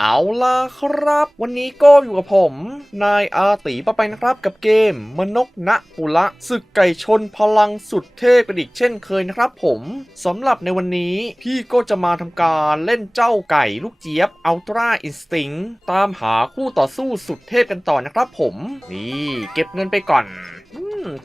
เอาล่ะครับ วันนี้ก็อยู่กับผม นายอาตีปะไปนะครับกับเกม มนกณปุระศึกไก่ชนพลังสุดเทพกันอีกเช่นเคยนะครับผมสำหรับในวันนี้พี่ก็จะมาทำการเล่นเจ้าไก่ลูกเจี๊ยบอัลตร้าอินสติ้งตามหาคู่ต่อสู้สุดเทพกันต่อนะครับผม นี่เก็บเงินไปก่อนอ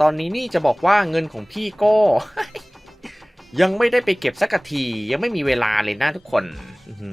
ตอนนี้นี่จะบอกว่าเงินของพี่ก็ ยังไม่ได้ไปเก็บสักทียังไม่มีเวลาเลยนะทุกคน อื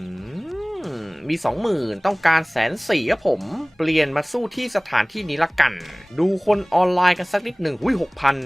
มีสองหมื่นต้องการแสนสี่ครับผม เปลี่ยนมาสู้ที่สถานที่นี้ละกัน ดูคนออนไลน์กันสักนิดหนึ่งอุ้ยหกพัน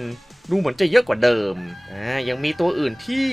ดูเหมือนจะเยอะกว่าเดิม อ่า ยังมีตัวอื่นที่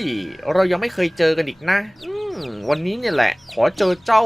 เรายังไม่เคยเจอกันอีกนะ วันนี้เนี่ยแหละ ขอเจอเจ้า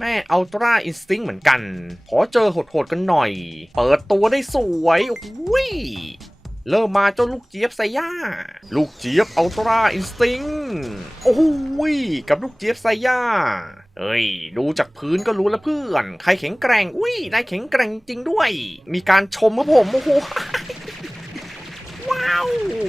แม่อัลตร้าอินสติ้งเหมือนกัน ขอเจอโหดๆกันหน่อย เปิดตัวได้สวย โอ้ย เริ่มมาเจ้าลูกเจี๊ยบไซย่า ลูกเจี๊ยบอัลตร้าอินสติ้งโอ้โหยกับลูกเจี๊ยบไซย่าเอ้ย ดูจากพื้นก็รู้แล้วเพื่อน ใครแข็งแกร่ง อุ้ยนายแข็งแกร่งจริงด้วย มีการชมครับผม โอ้โห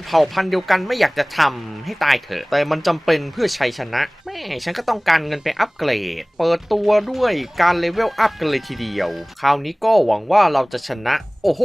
เผ่าพันธุ์เดียวกันไม่อยากจะทำให้ตายเถอะ แต่มันจำเป็นเพื่อชัยชนะ แม่ฉันก็ต้องการเงินไปอัปเกรด เปิดตัวด้วยการเลเวลอัพกันเลยทีเดียว คราวนี้ก็หวังว่าเราจะชนะ โอ้โห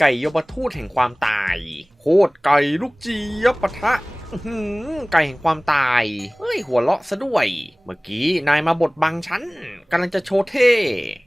ไก่ยมทูตแห่งความตาย โคตรไก่ลูกเจี๊ยบปะทะอื้อหือไก่แห่งความตาย เฮ้ย หัวเราะซะด้วย เมื่อกี้นายมาบดบังฉันกำลังจะโชว์เท่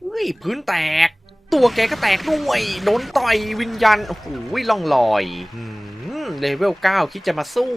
เฮ้ย พื้นแตก ตัวแกก็แตกด้วย โดนต่อยวิญญาณ โอ้โหล่องลอย เลเวล 9 คิดจะมาสู้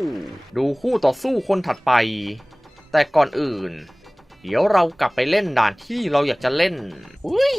ดูคู่ต่อสู้คนถัดไป แต่ก่อนอื่น เดี๋ยวเรากลับไปเล่นด่านที่เราอยากจะเล่นอุ้ย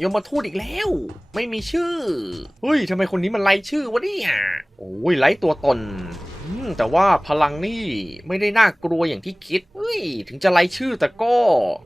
ยมาทูตอีกแล้ว ไม่มีชื่อเฮ้ยทำไมคนนี้มันไล่ชื่อวะเนี่ยโอ้ยไล่ตัวตนแต่ว่าพลังนี่ไม่ได้น่ากลัวอย่างที่คิดเฮ้ย ถึงจะไล่ชื่อแต่ก็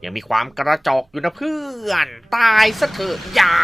ยังมีความกระจอกอยู่นะเพื่อน ตายซะเถอะอย่า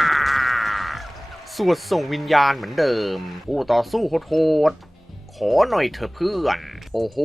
สวดส่งวิญญาณเหมือนเดิมผู้ต่อสู้โหดๆขอหน่อยเถอะเพื่อน โอ้โห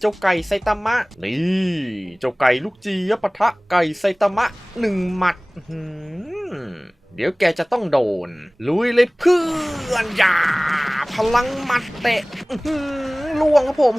เจ้าไก่ไซตามะ นี่ เจ้าไก่ลูกจียปะทะไก่ไซตามะหนึ่งหมัดหือเดี๋ยวแกจะต้องโดน ลุยเลยเพื่อนอย่า พลังหมัดเตะล่วงครับผม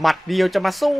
หมัดเดียวจะมาสู้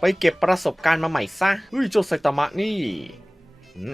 ไปเก็บประสบการณ์มาใหม่ซะเฮ้ยเจ้าไซตามะนี่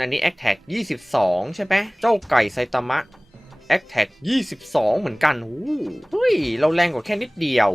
อันนี้ a c t แท็ก22 ใช่ไหมเจ้าไก่ไซตามะ a c t แท็ก22 เหมือนกันโอ้หุ้ย เราแรงกว่าแค่นิดเดียว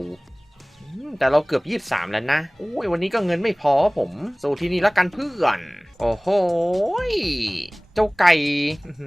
แต่เราเกือบ 23 แล้วนะโอ้ย วันนี้ก็เงินไม่พอผมสู้ที่นี่ละกันเพื่อน โอ้โหยเจ้าไก่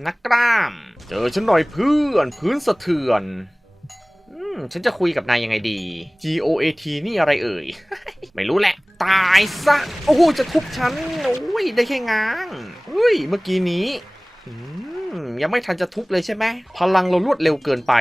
นักกล้าม เจอฉันหน่อยเพื่อน พื้นสะเทือนอืมฉันจะคุยกับนายยังไงดี G O A T นี่อะไรเอ่ย ไม่รู้แหละ ตายซะ โอ้โห จะทุบฉัน ยได้แค่ง้างเฮ้ยเมื่อกี้นี้ยังไม่ทันจะทุบเลยใช่ไหมพลังเรารวดเร็วเกินไป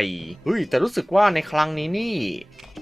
เฮ้ยแต่รู้สึกว่าในครั้งนี้นี่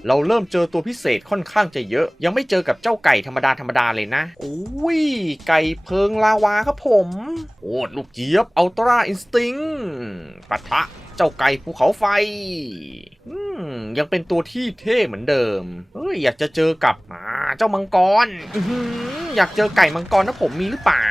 เราเริ่มเจอตัวพิเศษค่อนข้างจะเยอะ ยังไม่เจอกับเจ้าไก่ธรรมดาธรรมดาเลยนะโอ้ยไก่เพิงลาวาครับผมโอ้ลูกเจี๊ยบอัลตร้าอินสติ้งปะทะเจ้าไก่ภูเขาไฟอืมยังเป็นตัวที่เท่เหมือนเดิมเฮ้ยอยากจะเจอกับอ่า เจ้ามังกรอยากเจอไก่มังกรนะผมมีหรือเปล่า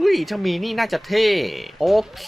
เฮ้ยถ้ามีนี่น่าจะเท่ โอเค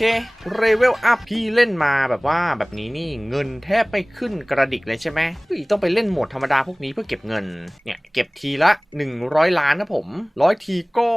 เรเวลอัพพี่เล่นมาแบบว่าแบบนี้นี่เงินแทบไม่ขึ้นกระดิกเลยใช่ไหมเฮ้ยต้องไปเล่นโหมดธรรมดาพวกนี้เพื่อเก็บเงิน เนี่ย เก็บทีละ 100 ล้านนะผมร้อยทีก็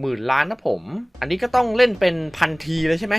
หมื่นล้านนะผม อันนี้ก็ต้องเล่นเป็นพันทีเลยใช่ไหม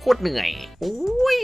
โคตรเหนื่อยโอ้ย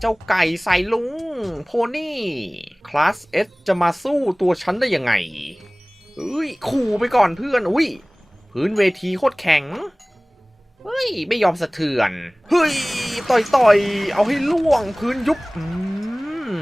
เจ้าไก่ใส่ลุง โพนี่ คลาส S จะมาสู้ตัวฉันได้ยังไงเฮ้ยขู่ไปก่อนเพื่อน อุ้ยพื้นเวทีโคตรแข็ง เฮ้ย ไม่ยอมสะเทือน เฮ้ย ต่อยต่อยๆเอาให้ล่วงพื้นยุบอืม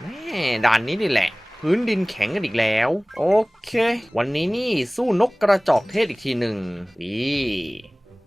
แม่ด่านนี้นี่แหละ พื้นดินแข็งกันอีกแล้ว โอเค วันนี้นี่สู้นกกระจอกเทศอีกทีหนึ่งนี่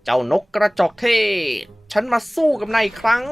เจ้านกกระจอกเทศ ฉันมาสู้กับนายอีกครั้ง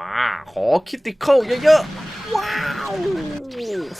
มาขอคิติเคิลเยอะๆ ว้าว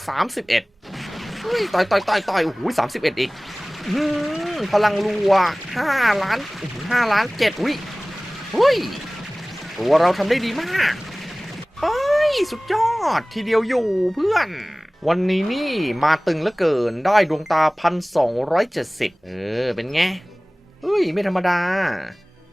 สามสิบเอ็ดเฮ้ยต่อยต่อยต่อยต่อยโอ้โหสามสิบเอ็ดอีกพลังรัวห้าล้านห้าล้านเจ็ดวิเฮ้ยตัวเราทำได้ดีมากเฮ้ย สุดยอดทีเดียวอยู่เพื่อน วันนี้นี่มาตึงเหลือเกินได้ดวงตาพันสองร้อยเจ็ดสิบเออ เป็นไงเฮ้ย ไม่ธรรมดา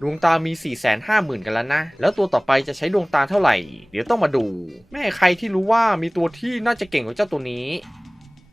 ดวงตามี 4 5 0 0 0 0 กันแล้วนะ แล้วตัวต่อไปจะใช้ดวงตาเท่าไหร่ เดี๋ยวต้องมาดู แม่ใครที่รู้ว่ามีตัวที่น่าจะเก่งกว่าเจ้าตัวนี้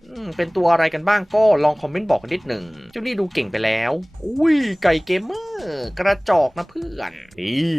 อืมเป็นตัวอะไรกันบ้างก็ลองคอมเมนต์บอกกันนิดหนึ่ง เจ้านี่ดูเก่งไปแล้ว อุ้ยไก่เกมเมอร์กระจอกนะเพื่อน นี่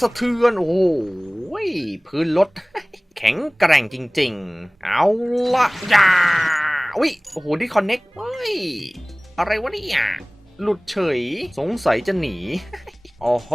สะเทือน โอ้ยพื้นรถแข็งแกร่งจริง ๆ เอาละอย่าอุ้ยโอ้โหดิคอนเน็กเฮ้ย อะไรวะเนี่ย หลุดเฉย สงสัยจะหนี โอ้โห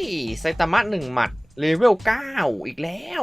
ยไซตามะหนึ่งหมัด เลเวล 9 อีกแล้ว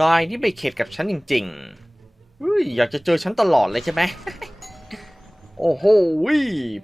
นายนี่ไปเข็ดกับฉันจริงๆเฮ้ยอยากจะเจอฉันตลอดเลยใช่ไหม โอ้โห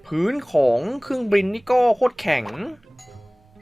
พื้นของเครื่องบินนี่ก็โคตรแข็ง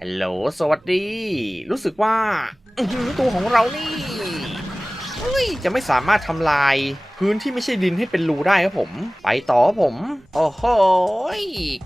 ฮัลโหล สวัสดี รู้สึกว่า ตัวของเรานี่ย จะไม่สามารถทำลาย พื้นที่ไม่ใช่ดินให้เป็นรูได้ครับผม ไปต่อครับผม โอ้โห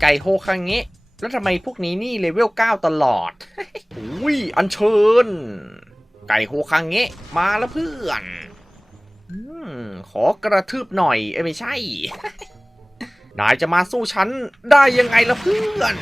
ไก่โฮคังเงะแล้วทำไมพวกนี้นี่เลเวล 9 ตลอดอุ้ยอันเชิญ ไก่โฮคังเงะมาแล้วเพื่อนอมขอกระทืบหน่อย เอ้ไม่ใช่ นายจะมาสู้ฉันได้ยังไงล่ะเพื่อน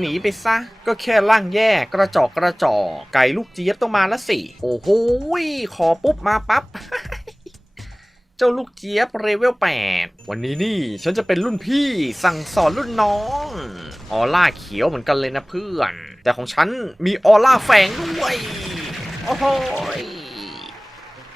หนีไปซะ ก็แค่ร่างแย่กระจอกกระจอกไก่ลูกเจี๊ยบต้องมาล้วสิ โอ้โหขอปุ๊บมาปั๊บเจ้าลูกเจี๊ยบเลเวล 8 วันนี้นี่ ฉันจะเป็นรุ่นพี่สั่งสอนรุ่นน้อง ออร่าเขียวเหมือนกันเลยนะเพื่อน แต่ของฉันมีออร่าแฝงด้วย โอ้โห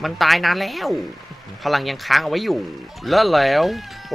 มันตายนานแล้ว พลังยังค้างเอาไว้อยู่ แล้วแล้ว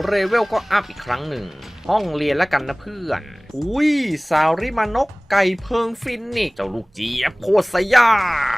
เรเวลก็อัพอีกครั้งหนึ่ง ห้องเรียนแล้วกันนะเพื่อน อุ้ย สาวริมานกไก่เพิงฟินิกเจ้าลูกเจี๊ยบโคตรสยา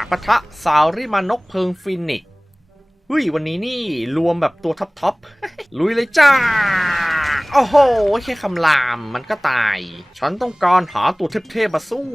ปะทะสาวริมานกเพิงฟินิกเฮ้ยวันนี้นี่รวมแบบตัวท็อปท็อปลุยเลยจ้าโอ้โหแค่คำรามมันก็ตาย ฉันต้องการหาตัวเทพๆมาสู้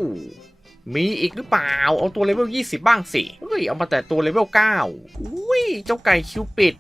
มีอีกหรือเปล่า เอาตัวเลเวล 20 บ้างสิเฮ้ย เอามาแต่ตัวเลเวล 9 อุ้ย เจ้าไก่คิวปิด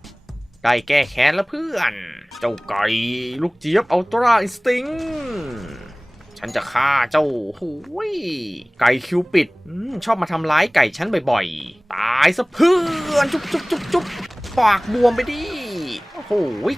ได้แก้แค้นแล้วเพื่อน เจ้าไก่ลูกเจี๊ยบอัลตร้าอินสติ้งฉันจะฆ่าเจ้าหูยไก่คิวปิดอชอบมาทำร้ายไก่ฉันบ่อยๆ ตายซะเพื่อน จุ๊บจุ๊บจุ๊บจุ๊บปากบวมไปดิ อ้โห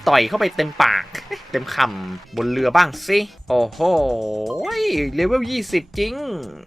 ต่อยเข้าไปเต็มปาก เต็มคำบนเรือบ้างสิ โอ้โหเลเวล 20 จริง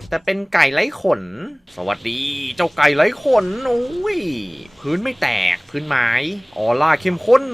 แต่เป็นไก่ไร้ขน สวัสดี เจ้าไก่ไร้ขนโอ้ย พื้นไม่แตก พื้นไม้ออร่าเข้มข้น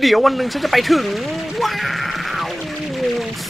เดี๋ยววันหนึ่งฉันจะไปถึง ว้าว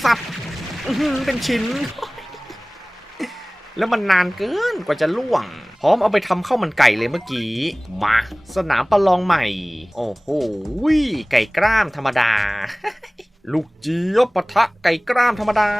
สับเป็นชิ้น แล้วมันนานเกินกว่าจะล่วง ร้อมเอาไปทำข้าวมันไก่เลยเมื่อกี้ มา สนามประลองใหม่ โอ้โหไก่กล้ามธรรมดา ลูกเจี๊ยบปะทะไก่กล้ามธรรมดา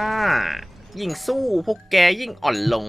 ยิ่งสู้พวกแกยิ่งอ่อนลง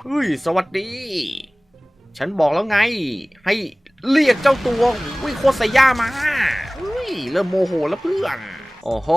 เฮ้ยสวัสดี ฉันบอกแล้วไง ให้เรียกเจ้าตัววิโคตรไซย่ามาเฮ้ยเริ่มโมโหแล้วเพื่อน โอ้โห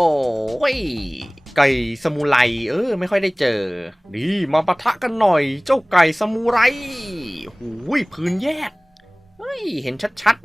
ไก่สมูไรเออ ไม่ค่อยได้เจอ นี่มาปะทะกันหน่อย เจ้าไก่สมูไรหูยพื้นแยก เฮ้ย เห็นชัด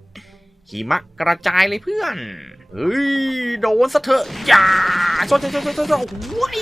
ๆ หิมะกระจายเลยเพื่อน เฮ้ย โดนซะเถอะอย่าโซโซโซโซโซโซโอ้ย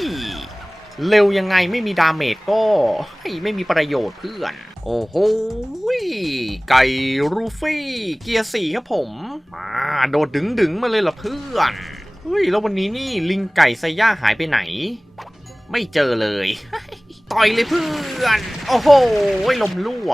เร็วยังไงไม่มีดาเมจก็เฮ้ยไม่มีประโยชน์เพื่อน โอ้โหยไก่รูฟี่ เกียร์สี่ครับผม มาโดดดึงดึงๆมาเลยล่ะเพื่อน เฮ้ยแล้ววันนี้นี่ลิงไก่ไซย่าหายไปไหน ไม่เจอเลย ต่อยเลยเพื่อน โอ้โหลมรั่ว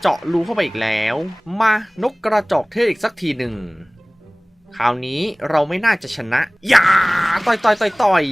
เจาะรูเข้าไปอีกแล้ว มานกกระจอกเทศอีกสักทีหนึ่งคราวนี้เราไม่น่าจะชนะ อย่าต่อยต่อยต่อยต่อย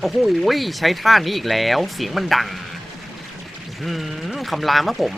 โอ้โหใช้ท่านี้อีกแล้ว เสียงมันดังอืมคำรามะผม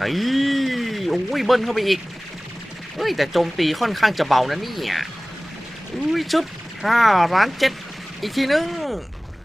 นี่โอ้ยเบิ้ลเข้าไปอีกเฮ้ยแต่โจมตีค่อนข้างจะเบานะเนี่ย อุ้ยชุบห้าล้านเจ็ดอีกทีนึง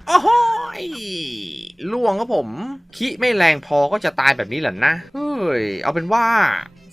โอ้โหล่วงครับผม คิไม่แรงพอก็จะตายแบบนี้แหละนะ เฮ้ย เอาเป็นว่า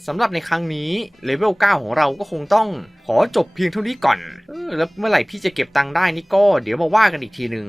สำหรับในครั้งนี้เลเวล 9 ของเราก็คงต้องขอจบเพียงเท่านี้ก่อนออแล้วเมื่อไหร่พี่จะเก็บตังค์ได้นี่ก็เดี๋ยวมาว่ากันอีกทีหนึ่ง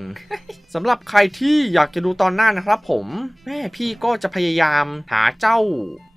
สำหรับใครที่อยากจะดูตอนหน้านะครับผม แม่พี่ก็จะพยายามหาเจ้า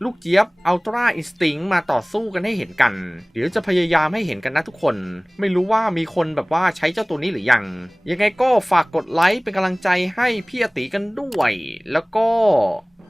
ลูกเจี๊ยบอัลตร้าอินสติ้งมาต่อสู้กันให้เห็นกัน เดี๋ยวจะพยายามให้เห็นกันนะทุกคน ไม่รู้ว่ามีคนแบบว่าใช้เจ้าตัวนี้หรือยัง ยังไงก็ฝากกดไลค์เป็นกำลังใจให้พี่อติกันด้วย แล้วก็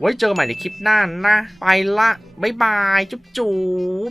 ไว้เจอใหม่ในคลิปหน้านะ ไปละ บ๊ายบาย จุ๊บจุ๊บ